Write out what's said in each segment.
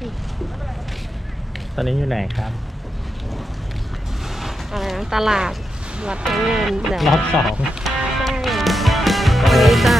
ดิตอนนี้อยู่ไหนครับอะไรนะตลาดวัดพระเงินเดี๋ยวรอบสองใช่วันนี้จะ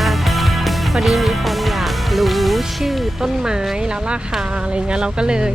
พอดีมีคนอยากรู้ชื่อต้นไม้แล้วราคาอะไรเงี้ยเราก็เลย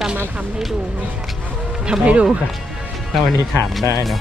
จะมาทำให้ดูทำให้ดู ถ้าวันนี้ถามได้เนาะ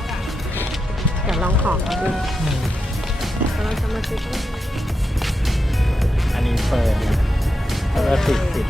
เดี๋ยวลองของมาดูแล้วเราจะมาซื้อต้นไม้อันนี้เฟิร์นนะแล้วก็สิบสิบ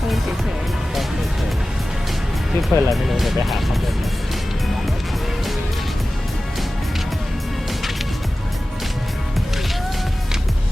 เพิ่มเฉยก็เฉยๆชื่อเฟิร์นอะไรไม่รู้เดี๋ยวไปหาข้อมูลมา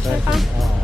เฟิร์นสีอ่อน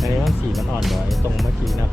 อันนี้มันสีมันอ่อนกว่าไอ้ตรงเมื่อกี้นะ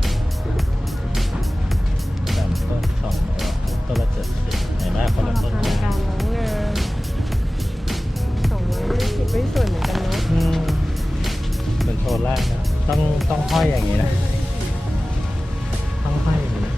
สามต้นสองร้อยต้นละเจ็ดสิบไหนหน้าคนละต้นทำนะการล้างงานสองร้อยห้าสิบไม่สวยเหมือนกันเนาะ อืมเป็นโทนล่างนะต้องต้องห้อยอย่างนี้นะ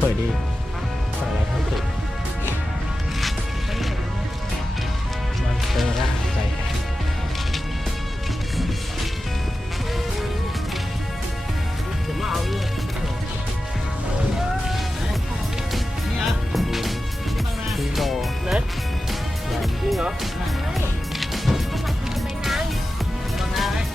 ห้อยอย่างนี้นะสวยดีสวยแล้วทั้งสุดมันเจอร่า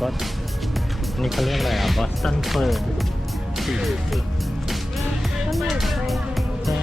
บอสอันนี้เขาเรียกอะไรอะบอสตันเฟิร์นสีก็ไม่เคยใช่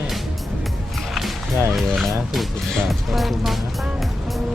ใหญ่เลยนะสี่สิบบาทก็เปิดคุ้มบล็อกนะป้าเออ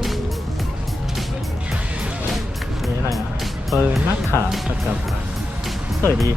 นี่อะไรอะเฟิร์นมะขามตะกับสวยดี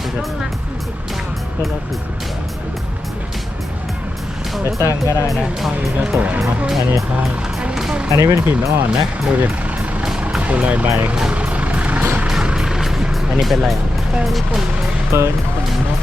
ดูจะต้นละสี่สิบบาทต้นละสี่สิบบาทไปตั้งก็ได้นะห้องนี้ก็สวยครับอันนี้ห้อยอันนี้ต้นอันนี้เป็นหินอ่อนนะดูดิดูลายใบครับ อันนี้เป็นอะไรอะเปิดผลไม้เฟิร์นขนนก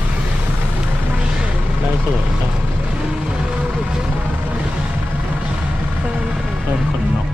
ไม่สวยได้สวยจังเปิดผลเฟิร์นขนนก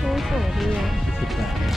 ไม่สวยดีอะยี่สิบบาทเอง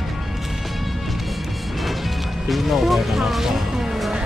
ซื้อโลพวไปกแล้วเขาก็เออ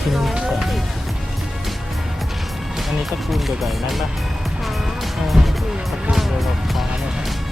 ขึ้นร้อยก่อนสิบอันนี้ตระกูลเดียวกับนั่นปะฟ้าเออตระกูลเดียวกับฟ้าเนี่ยนะยั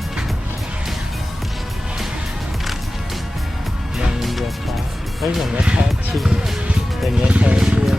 เดียวฟ้าเฮ้ยอย่างเงี้ยแท้ชิงอย่างเงี้ยแท้เดียว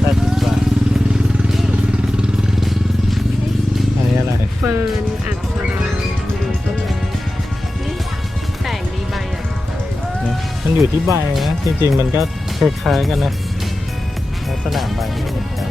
แปดสิบบาทอันนี้อะไร เฟิร์นอัศราดูต้นไม้นี่แต่งดีใบอะนะมันอยู่ที่ใบนะ จริง ๆ มันก็คล้ายๆกันนะลักษณะใบไม่เหมือนกัน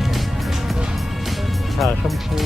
ขาวชมพู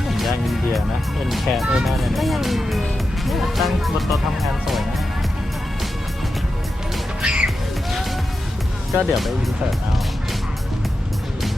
เหมือนยางอินเดียนะ เป็นแคร์ด้วยหน้าเลยก็นะยังดีเลย ตั้งบนโต๊ะทำงานสวยนะ ก็เดี๋ยวไปอินเสิร์ตเอา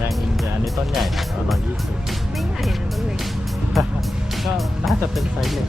ยางอินเดียอันนี้ต้นใหญ่นะร้อยยี่สิบไม่ใหญ่นะต้นเล็กก็น่าจะเป็นไซส์เล็ก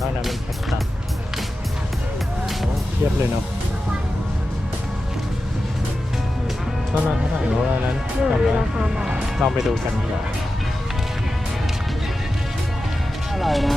นอกนั้นเป็นแคคตัสโอ้เทียบเลยเนาะ ต้นละเท่าไหร่โลละนั้นเมื่อจำได้ราคาแบบลองไปดูกันดีกว่าอะไรนะ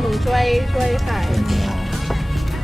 หนูช่วยช่วยขาย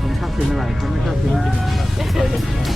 ผมชอบกินอะไรเขาไม่ชอบกินจริงอั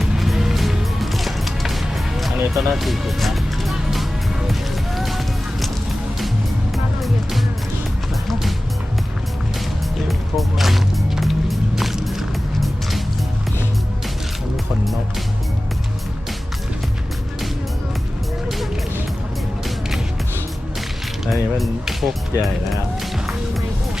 อันนี้มันพวกใหญ่นะครับมีไม้อวด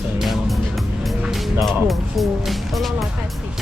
สวยงามมันมีดอกหัวฟูต้นละร้อยแปดสิบ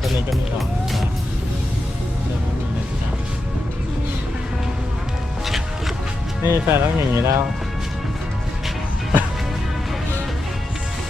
ต้นนี้ก็มีดอกนะครับเริ่มไม่มีนะจ๊ะนี่แฟนต้องอย่างนี้แล้ว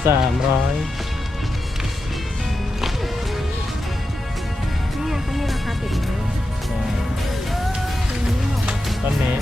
สามร้อยนี่ไเขามีราคาติดนี้ต้นนี้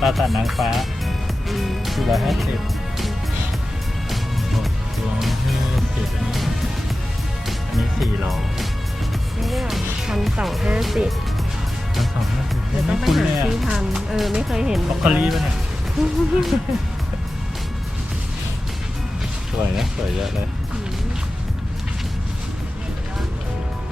ปลาตาดนางฟ้าอืสี่ร้อยห้าสิบหกร้อยห้าสิบอันนี้ อันนี้สี่ร้อยนี่ได้พันสองห้าสิบสองห้าสิบเดี๋ยวต้องไปหาชี้อพันเออ ไม่เคยเห็นบล็อกโครี่ป่ะเนี่ย วยนะสวยเยอะเลยอืม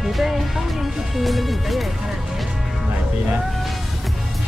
หรือตัวเองต้องเลี้ยงกี่ปีมันถึงจะใหญ่ขนาดเนี้ยหลายปีนะ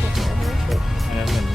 หกร้อยห้าสิบอันนั้นเหมือน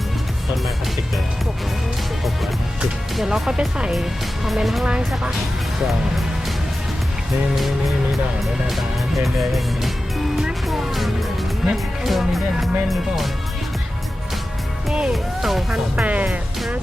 ต้นไม้พลาสติกเลยหกร้อยห้าสิบหกร้อยห้าสิบเดี๋ยวเราค่อยไปใส่คอมเมนต์ข้างล่างใช่ปะใช่นี่นี่นี่นี่ดอกด้วยนะตาเดินเดินอย่างนี้น่ากลัว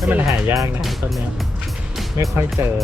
ดห้าถ้าสิบมันหายากนะต้นเนี้ยไม่ค่อยเจอ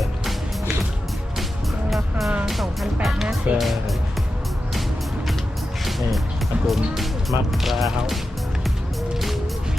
ราคาสองพันแปดห้าเจสิบอนี่ตระกูลมะพร้าว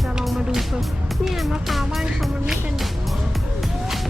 จะลองมาดูคือเนี่ยมะพร้าวบ้านเขามันไม่เป็นแบบนี้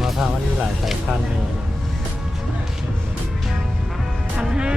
มะพร้าวมันมีหลายสายพันธุ์นี่พันห้า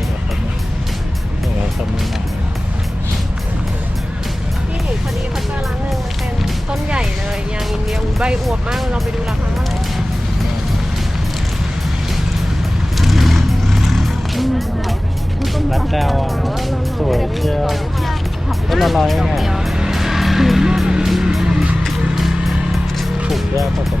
ผสม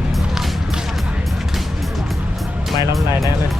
ไม้ลำไรแน่เลย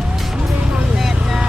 แดดจ้า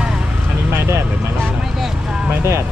อันนี้ไม้แดดหรือไม้ลำไรไม่แดดจ้าไม้แดด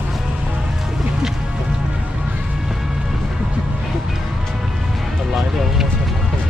ต้นร้อยเดียวมันสมมติถูก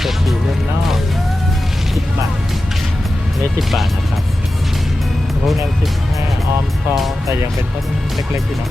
เจ็ดสีเลื่อนนอกสิบบาทนี่สิบบาทนะครับพวกนั้นสิบห้าออมทองแต่ยังเป็นต้นเล็กๆอยู่เนาะ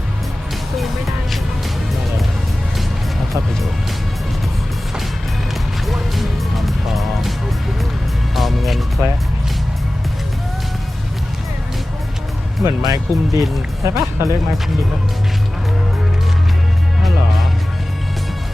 ซูมไม่ได้ใช่ไหมนี่เลยเอาเข้าไปดูออมทองออมเงินแคระเหมือนไม้คลุมดินใช่ปะเขาเรียกไม้คลุมดินปะอ้าวเหรอ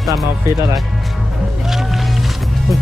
ตามออฟฟิศอะไรอุ๊ย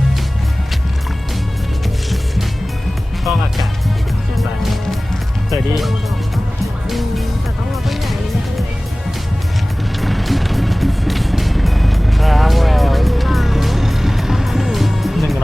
ฟอกอากาศสิบบาทสวยดี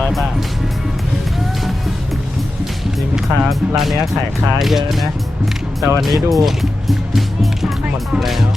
อยหนึ่งร้อยบาทจริงค้าร้านเนี้ยขายค้าเยอะนะ แต่วันนี้ดูหมดแล้ว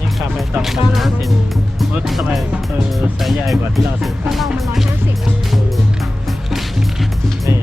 นี่ครับใบตองแบบห้าสิบรถทำไมเออไซส์ใหญ่กว่าที่เราซื้อก็เรามันร้อยห้าสิบอะเออนี่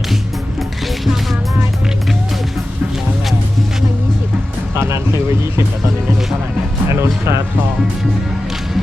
มีคามาลายต้นละยี่สิบร้านอะไรต้นละยี่สิบตอนนั้นซื้อไว้ยี่สิบแต่ตอนนี้ไม่รู้เท่าไหร่นะอันนู้นคลาสทอง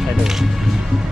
ไปดูดู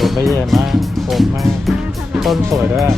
ใบเดือดผมไม่เยอะมากโคมมาก ต้นสวยด้วย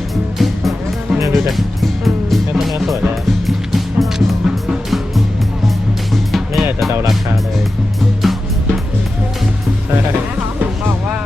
เนี่ยดูดิเออเนี่ยต้นเนี้ยสวยแล้วนี่อยากจะเดาราคาเลยใช่แม่เขาถึงบอกว่า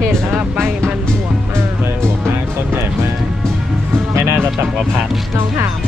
เห็นแล้วใบมันอวบมากใบหัวมากต้นใหญ่มาก ไม่น่าจะต่ำกว่าพันลองถาม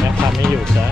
แม่ทำไม่อยู่จ้า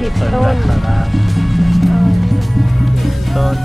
สิบเปิดต้แบนบสาระเอา ต้น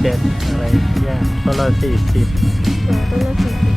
เจ็ดอะไรอย่างต้นละสี่สิบเอาต้นละสี่สิบ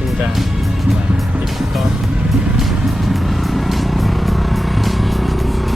ดูดังสิบต้น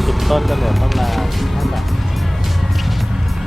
สิบต้นจะเหลือต้นละเท่าไหร่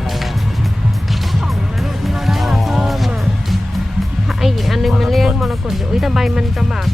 อะไรอะของนั้นอะที่เราได้มาเพิ่มอะถ้าไออีกอันนึงมันเรียกมรกตอยู่อุ้ยแต่ใบมันจะแบบ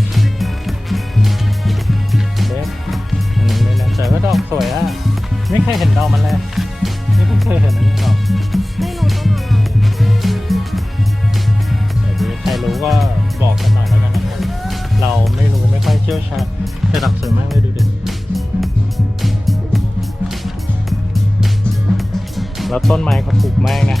แล้วต้นไม้เขาปลูกมากนะ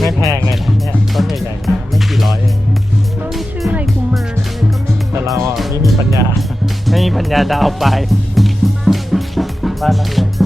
ไม่แพงเลยนะเนี่ยต้นใหญ่ๆนะไม่กี่ร้อยเองต้นชื่ออะไรกุมารอะไรก็ไม่รู้แต่เราอะไม่มีปัญญา ไม่มีปัญญาดาวไป บ้านนั่นเลยมีร้อย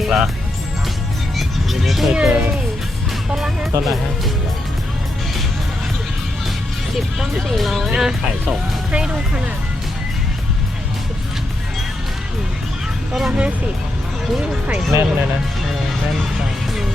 กเหรอยังไม่เคยเจอนี่ไงต้นละห้าต้นละห้าสิบบาทสิบต้นสี่ร้อยอะขายส่งให้ดูขนาดอืมต้นละห้าสิบนี่ไข่แน่นเลยนะเออแน่นจังอืม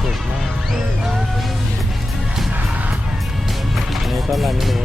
ถูกมากเออเอาต้นนี้อันนี้ต้นอะไรไม่รู้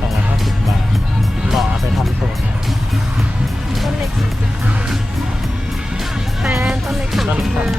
สองร้อยห้าสิบบาทเหมาะเอาไปทำสวนนะต้นเล็ก นเล็กสาม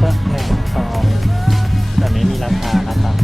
ต้นบสองเจ้าแหน่งทองแต่ไม่มีราคานะครับ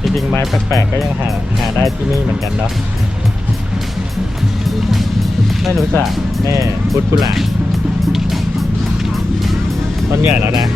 จริงๆไม้แปลกๆก็ยังหาหาได้ที่นี่เหมือนกันเนาะไม่รู้จักแน่พุทธกุหลาบต้นใหญ่แล้วนะ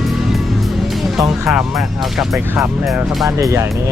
ต้องคำอะเอากลับไปคำเลยถ้าบ้านใหญ่ๆนี่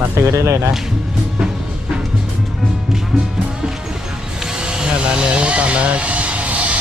มาซื้อได้เลยนะ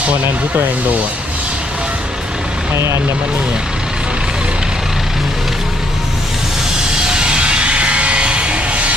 วันนั้นที่ตัวเองดูอะให้อัญมณีอะ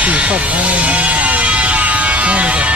สีสดมากเลยนะน่าเลยอะ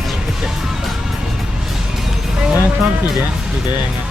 อันนี้ก็เจ็บบาทเอ้ยชอบสีแดงสีแดงอะ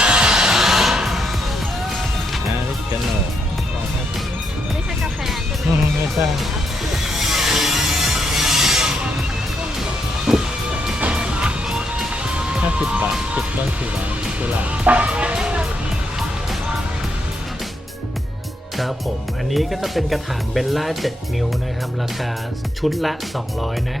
เป็นกระถางเบลล่า 7 นิ้วนะครับ ราคาชุดละ 200 นะ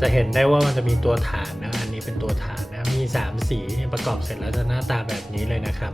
จะเห็นได้ว่ามันจะมีตัวฐานนะ อันนี้เป็นตัวฐานนะ มี 3 สีเนี่ยประกอบเสร็จแล้วจะหน้าตาแบบนี้เลยนะครับ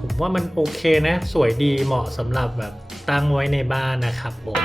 ผมว่ามันโอเคนะ สวยดีเหมาะสำหรับแบบตั้งไว้ในบ้านนะครับผม